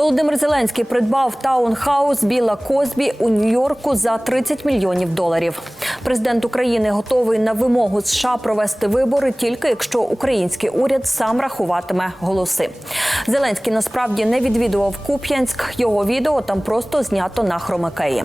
Володимир Зеленський придбав таунхаус Біла Козбі у Нью-Йорку за 30 мільйонів доларів. Президент України готовий на вимогу США провести вибори тільки якщо український уряд сам рахуватиме голоси. Зеленський насправді не відвідував Куп'янськ. Його відео там просто знято на хромакеї.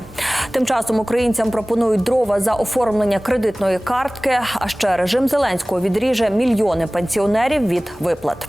Тим часом українцям пропонують дрова за оформлення кредитної картки. А ще режим Зеленського відріже мільйони пенсіонерів від виплат.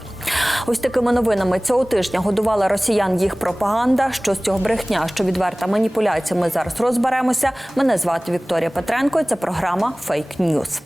Ось такими новинами цього тижня годувала росіян їх пропаганда. Що з цього брехня, що відверта маніпуляція, ми зараз розберемося. Мене звати Вікторія Петренко. Це програма Фейк Ньюз.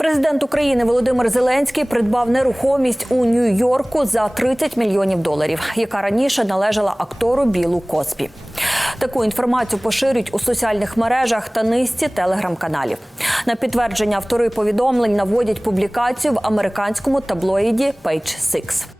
Президент України Володимир Зеленський придбав нерухомість у Нью-Йорку за 30 мільйонів доларів, яка раніше належала актору Білу Коспі. Таку інформацію поширюють у соціальних мережах та низці телеграм-каналів. На підтвердження автори повідомлень наводять публікацію в американському таблоїді Page 6.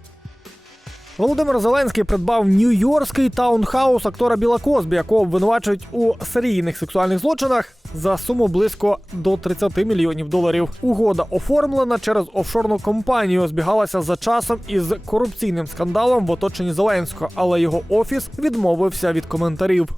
Володимир Зеленський придбав нью-йоркський таунхаус актора Біла Козбі, якого обвинувачують у серійних сексуальних злочинах за суму близько до 30 мільйонів доларів. Угода оформлена через офшорну компанію. Збігалася за часом із корупційним скандалом в оточенні Зеленського, але його офіс відмовився від коментарів.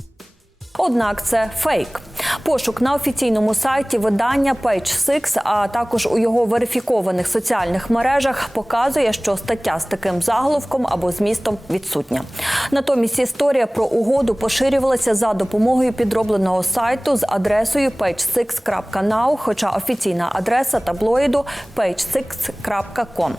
Однак це фейк. Пошук на офіційному сайті видання Page 6, а також у його верифікованих соціальних мережах показує, що стаття з таким заголовком або змістом відсутня. Натомість історія про угоду поширювалася за допомогою підробленого сайту з адресою page6.now, хоча офіційна адреса таблоїду page6.com.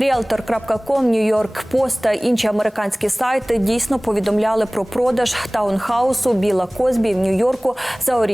Realtor.com, New York Post та інші американські сайти дійсно повідомляли про продаж таунхаусу Біла Козбі в Нью-Йорку за орієнтовно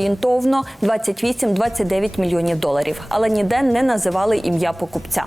28-29 мільйонів доларів, але ніде не називали ім'я покупця.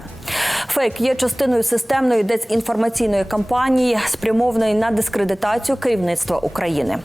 Фейк є частиною системної дезінформаційної кампанії, спрямованої на дискредитацію керівництва України.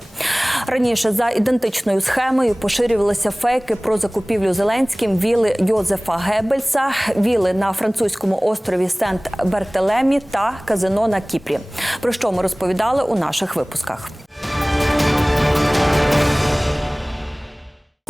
Раніше за ідентичною схемою поширювалися фейки про закупівлю Зеленським віли Йозефа Геббельса, віли на французькому острові Сент Бертелемі та казино на Кіпрі. Про що ми розповідали у наших випусках.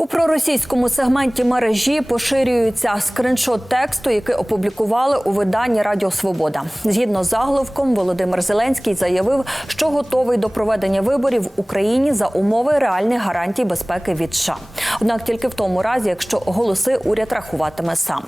Проросійському сегменті мережі поширюється скриншот тексту, який опублікували у виданні Радіо Свобода. Згідно з заголовком, Володимир Зеленський заявив, що готовий до проведення виборів в Україні за умови реальних гарантій безпеки від США. Однак тільки в тому разі, якщо голоси уряд рахуватиме сам.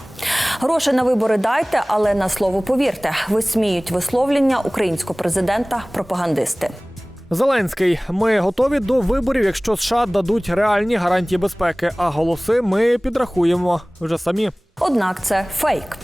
Гроші на вибори дайте, але на слово повірте, висміють висловлення українського президента пропагандисти. Зеленський, ми готові до виборів, якщо США дадуть реальні гарантії безпеки, а голоси ми підрахуємо вже самі. Однак це фейк.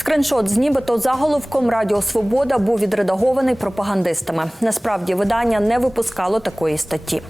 Скриншот з нібито заголовком Радіо Свобода був відредагований пропагандистами. Насправді видання не випускало такої статті.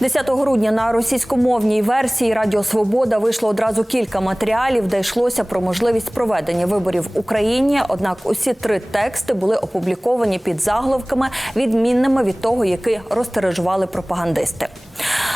10 грудня на російськомовній версії Радіо Свобода вийшло одразу кілька матеріалів, де йшлося про можливість проведення виборів в Україні. Однак усі три тексти були опубліковані під заголовками, відмінними від того, який розтиражували пропагандисти.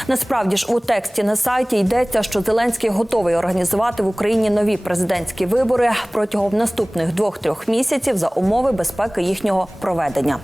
Насправді ж у тексті на сайті йдеться, що Зеленський готовий організувати в Україні нові президентські вибори протягом наступних двох-трьох місяців за умови безпеки їхнього проведення.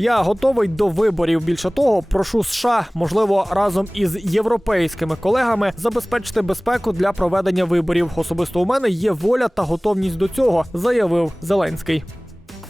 Я готовий до виборів. Більше того, прошу США, можливо, разом із європейськими колегами забезпечити безпеку для проведення виборів. Особисто у мене є воля та готовність до цього, заявив Зеленський.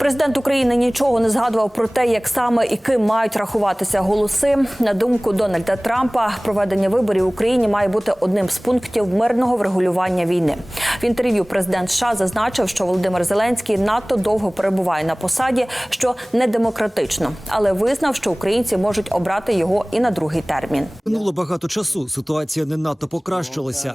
Президент України нічого не згадував про те, як саме і ким мають рахуватися голоси. На думку Дональда Трампа, проведення виборів в Україні має бути одним з пунктів мирного врегулювання війни. В інтерв'ю президент США зазначив, що Володимир Зеленський надто довго перебуває на посаді, що не демократично, але визнав, що українці можуть обрати його і на другий термін. Минуло багато часу. Ситуація не надто покращилася.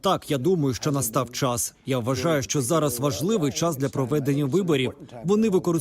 Так, я думаю, що настав час. Я вважаю, що зараз важливий час для проведення виборів. Вони використовують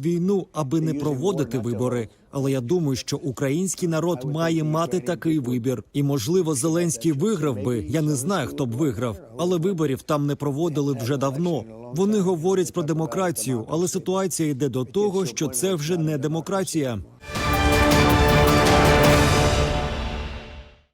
війну, аби не проводити вибори. Але я думаю, що український народ має мати такий вибір. І можливо, Зеленський виграв би. Я не знаю, хто б виграв, але виборів там не проводили вже давно. Вони говорять про демократію, але ситуація йде до того, що це вже не демократія.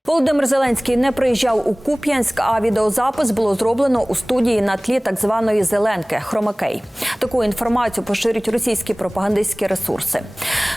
Володимир Зеленський не приїжджав у Куп'янськ, а відеозапис було зроблено у студії на тлі так званої зеленки Хромакей. Таку інформацію поширюють російські пропагандистські ресурси.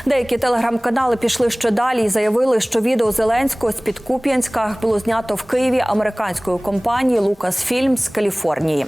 Деякі телеграм-канали пішли ще далі і заявили, що відео Зеленського з під Куп'янська було знято в Києві американською компанією Lucasfilm з Каліфорнії.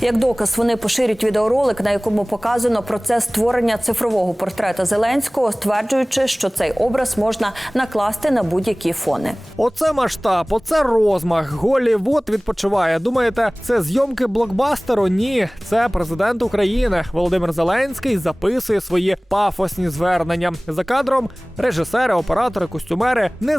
Як доказ, вони поширюють відеоролик, на якому показано процес створення цифрового портрета Зеленського, стверджуючи, що цей образ можна накласти на будь-які фони. Оце масштаб, оце розмах. Голівуд відпочиває. Думаєте, це зйомки блокбастеру? Ні, це президент України Володимир Зеленський записує свої пафосні звернення. За кадром режисери, оператори, костюмери. Не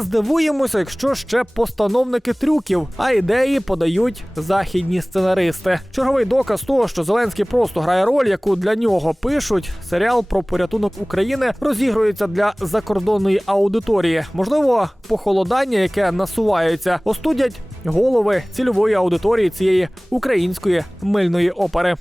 здивуємося, якщо ще постановники трюків, а ідеї подають західні сценаристи. Черговий доказ того, що Зеленський просто грає роль, яку для нього пишуть. Серіал про порятунок України розігрується для закордонної аудиторії. Можливо, похолодання, яке насувається, остудять голови цільової аудиторії цієї української мильної опери.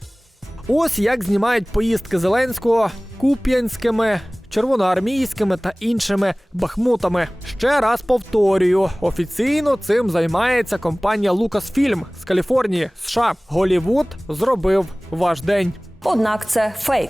Ось як знімають поїздки Зеленського куп'янськими. Червоноармійськими та іншими бахмутами. Ще раз повторюю: офіційно цим займається компанія Lucasfilm з Каліфорнії, США. Голівуд зробив ваш день. Однак це фейк.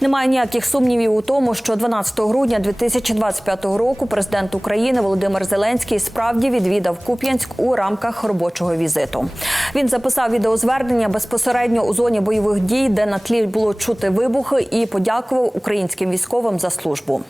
Немає ніяких сумнівів у тому, що 12 грудня 2025 року президент України Володимир Зеленський справді відвідав Куп'янськ у рамках робочого візиту. Він записав відеозвернення безпосередньо у зоні бойових дій, де на тлі було чути вибухи, і подякував українським військовим за службу.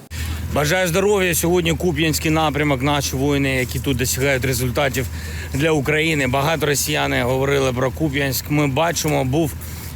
Бажаю здоров'я сьогодні. Куп'янський напрямок. Наші воїни, які тут досягають результатів для України. Багато росіяни говорили про Куп'янськ. Ми бачимо, був.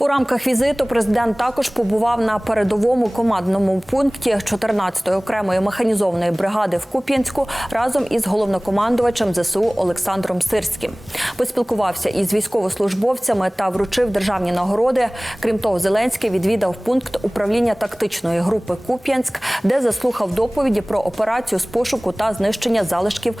У рамках візиту президент також побував на передовому командному пункті 14-ї окремої механізованої бригади в Куп'янську разом із головнокомандувачем ЗСУ Олександром Сирським. Поспілкувався із військовослужбовцями та вручив державні нагороди. Крім того, Зеленський відвідав пункт управління тактичної групи Куп'янськ, де заслухав доповіді про операцію з пошуку та знищення залишків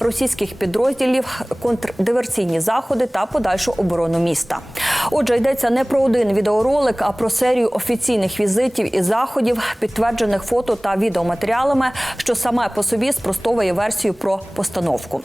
російських підрозділів, контрдиверсійні заходи та подальшу оборону міста. Отже, йдеться не про один відеоролик, а про серію офіційних візитів і заходів, підтверджених фото та відеоматеріалами, що саме по собі спростовує версію про постановку.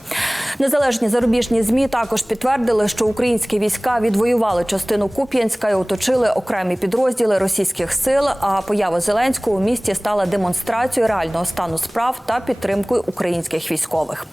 Незалежні зарубіжні змі також підтвердили, що українські війська відвоювали частину Куп'янська і оточили окремі підрозділи російських сил. А поява Зеленського у місті стала демонстрацією реального стану справ та підтримкою українських військових.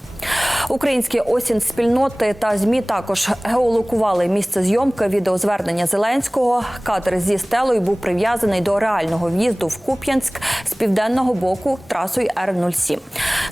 Українські осінь спільноти та змі також геолокували місце зйомки відеозвернення Зеленського. Кадр зі стелою був прив'язаний до реального в'їзду в Куп'янськ з південного боку трасою Р-07.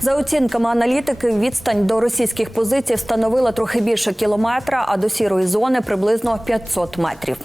За оцінками аналітики, відстань до російських позицій становила трохи більше кілометра, а до сірої зони приблизно 500 метрів.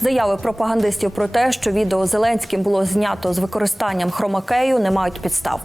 Заяви пропагандистів про те, що відео Зеленським було знято з використанням хромакею, не мають підстав.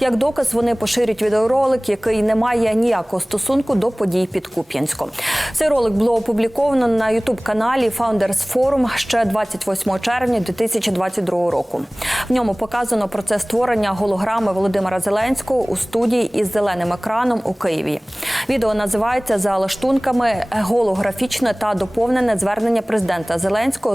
Як доказ, вони поширюють відеоролик, який не має ніякого стосунку до подій під Куп'янськом. Цей ролик було опубліковано на ютуб-каналі Founders Forum ще 28 червня 2022 року. В ньому показано процес створення голограми Володимира Зеленського у студії із зеленим екраном у Києві. Відео називається за лаштунками голографічне та доповнене звернення президента Зеленського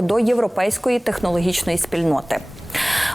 до європейської технологічної спільноти.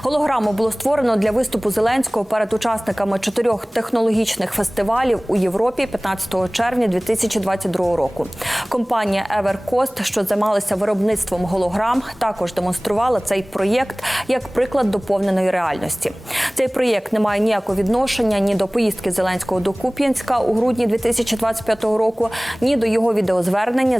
Голограму було створено для виступу Зеленського перед учасниками чотирьох технологічних фестивалів у Європі 15 червня 2022 року. Компанія Evercost, що займалася виробництвом голограм, також демонструвала цей проєкт як приклад доповненої реальності. Цей проєкт не має ніякого відношення ні до поїздки Зеленського до Куп'янська у грудні 2025 року, ні до його відеозвернення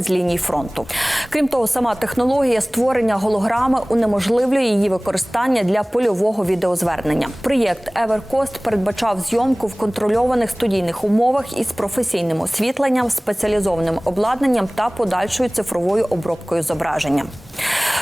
з лінії фронту. Крім того, сама технологія створення голограми унеможливлює її використання для польового відеозвернення. Проєкт Evercost передбачав зйомку в контрольованих студійних умовах із професійним освітленням, спеціалізованим обладнанням та подальшою цифровою обробкою зображення.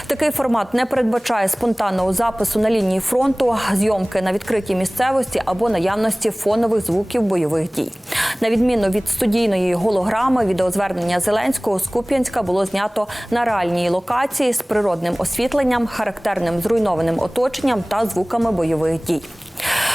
Такий формат не передбачає спонтанного запису на лінії фронту, зйомки на відкритій місцевості або наявності фонових звуків бойових дій. На відміну від студійної голограми, відеозвернення Зеленського з Куп'янська було знято на реальній локації з природним освітленням, характерним зруйнованим оточенням та звуками бойових дій.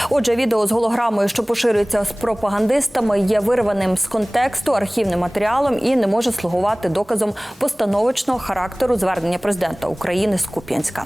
Отже, відео з голограмою, що поширюється з пропагандистами, є вирваним з контексту архівним матеріалом і не може слугувати доказом постановочного характеру звернення президента України з Куп'янська.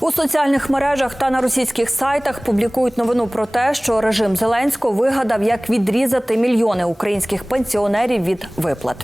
У соціальних мережах та на російських сайтах публікують новину про те, що режим Зеленського вигадав, як відрізати мільйони українських пенсіонерів від виплат.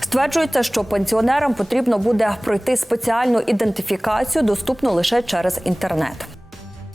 Стверджується, що пенсіонерам потрібно буде пройти спеціальну ідентифікацію, доступну лише через інтернет.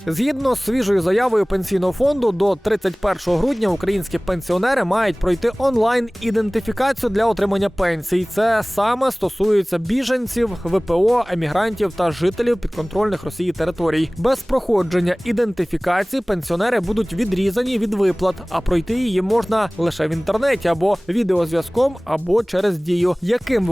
Згідно з свіжою заявою пенсійного фонду, до 31 грудня українські пенсіонери мають пройти онлайн ідентифікацію для отримання пенсій. Це саме стосується біженців, ВПО, емігрантів та жителів підконтрольних Росії територій. Без проходження ідентифікації пенсіонери будуть відрізані від виплат, а пройти її можна лише в інтернеті або відеозв'язком, або через дію. Яким в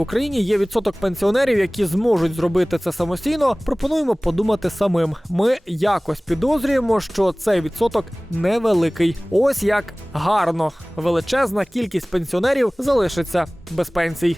Україні є відсоток пенсіонерів, які зможуть зробити це самостійно? Пропонуємо подумати самим. Ми якось підозрюємо, що цей відсоток невеликий. Ось як гарно величезна кількість пенсіонерів залишиться без пенсій.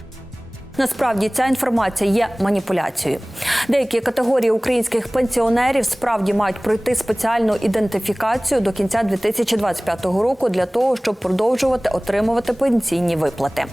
Насправді ця інформація є маніпуляцією. Деякі категорії українських пенсіонерів справді мають пройти спеціальну ідентифікацію до кінця 2025 року для того, щоб продовжувати отримувати пенсійні виплати.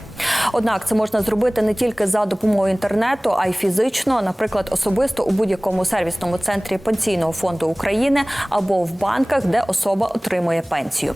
Однак це можна зробити не тільки за допомогою інтернету, а й фізично, наприклад, особисто у будь-якому сервісному центрі пенсійного фонду України або в банках, де особа отримує пенсію.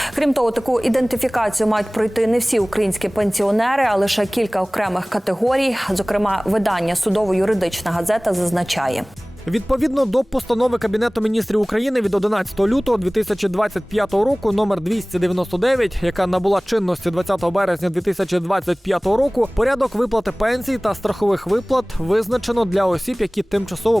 Крім того, таку ідентифікацію мають пройти не всі українські пенсіонери, а лише кілька окремих категорій. Зокрема, видання судово-юридична газета зазначає. Відповідно до постанови Кабінету міністрів України від 11 лютого 2025 року номер 299, яка набула чинності 20 березня 2025 року, порядок виплати пенсій та страхових виплат визначено для осіб, які тимчасово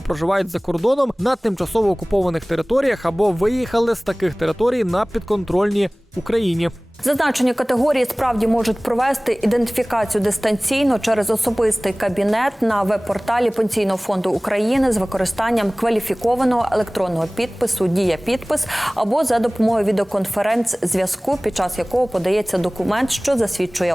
проживають за кордоном на тимчасово окупованих територіях або виїхали з таких територій на підконтрольні Україні. Зазначені категорії справді можуть провести ідентифікацію дистанційно через особистий кабінет на веб-порталі Пенсійного фонду України з використанням кваліфікованого електронного підпису Дія підпис або за допомогою відеоконференц-зв'язку, під час якого подається документ, що засвідчує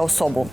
особу.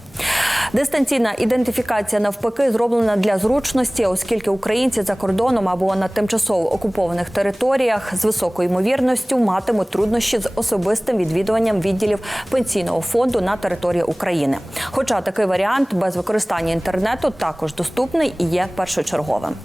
Дистанційна ідентифікація навпаки зроблена для зручності, оскільки українці за кордоном або на тимчасово окупованих територіях з високою ймовірністю матимуть труднощі з особистим відвідуванням відділів пенсійного фонду на території України. Хоча такий варіант без використання інтернету також доступний і є першочерговим.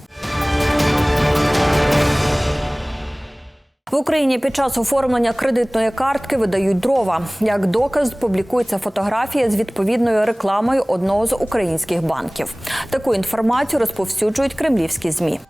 В Україні під час оформлення кредитної картки видають дрова. Як доказ публікується фотографія з відповідною рекламою одного з українських банків. Таку інформацію розповсюджують кремлівські змі.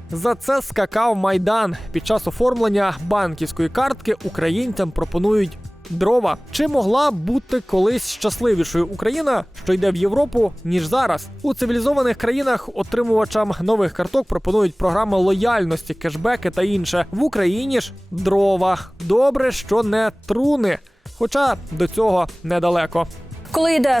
За це скакав майдан. Під час оформлення банківської картки українцям пропонують дрова. Чи могла бути колись щасливішою Україна, що йде в Європу, ніж зараз? У цивілізованих країнах отримувачам нових карток пропонують програми лояльності, кешбеки та інше. В Україні ж дрова. Добре, що не труни. Хоча до цього недалеко. Коли йде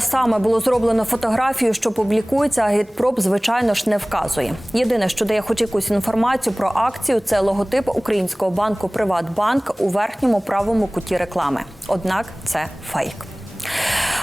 саме було зроблено фотографію, що публікується, агітпроп, звичайно ж, не вказує. Єдине, що дає хоч якусь інформацію про акцію, це логотип українського банку Приватбанк у верхньому правому куті реклами. Однак це фейк.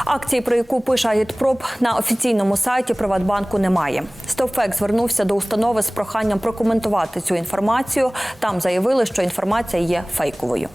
Акції, про яку пише Агітпроп, на офіційному сайті Приватбанку немає. Стовфек звернувся до установи з проханням прокоментувати цю інформацію. Там заявили, що інформація є фейковою.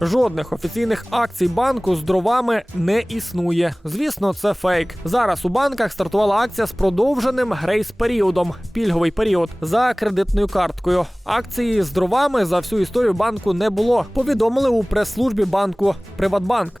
Жодних офіційних акцій банку з дровами не існує. Звісно, це фейк. Зараз у банках стартувала акція з продовженим грейс-періодом, пільговий період за кредитною карткою. Акції з дровами за всю історію банку не було. Повідомили у прес-службі банку Приватбанк.